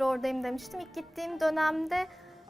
oradayım demiştim. İlk gittiğim dönemde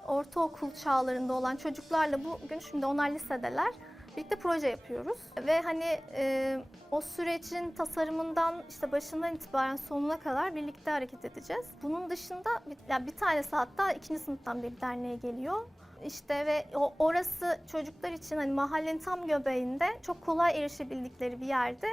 ortaokul çağlarında olan çocuklarla bugün şimdi onlar lisedeler. Birlikte proje yapıyoruz ve hani e, o sürecin tasarımından işte başından itibaren sonuna kadar birlikte hareket edeceğiz. Bunun dışında bir, yani bir tanesi hatta ikinci sınıftan bir derneğe geliyor. İşte ve o orası çocuklar için hani mahallenin tam göbeğinde çok kolay erişebildikleri bir yerde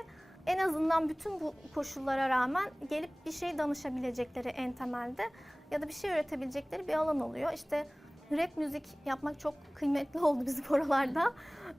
en azından bütün bu koşullara rağmen gelip bir şey danışabilecekleri en temelde ya da bir şey öğretebilecekleri bir alan oluyor. İşte rap müzik yapmak çok kıymetli oldu bizim oralarda.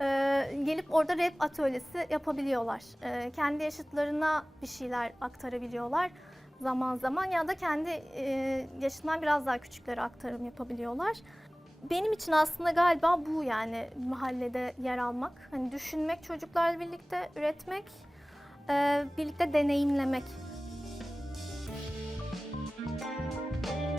Ee, gelip orada rap atölyesi yapabiliyorlar. Ee, kendi yaşıtlarına bir şeyler aktarabiliyorlar zaman zaman ya da kendi e, yaşından biraz daha küçüklere aktarım yapabiliyorlar. Benim için aslında galiba bu yani mahallede yer almak. Hani düşünmek, çocuklarla birlikte üretmek, ee, birlikte deneyimlemek.